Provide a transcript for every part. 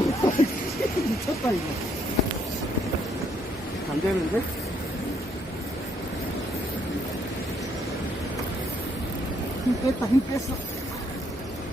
미쳤다 이거 안 되는데? 힘 뺐다 힘 뺐어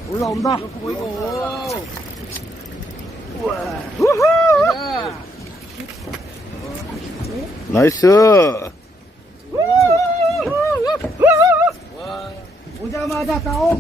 올라온다 보이고. 나이스. 오자마자 따오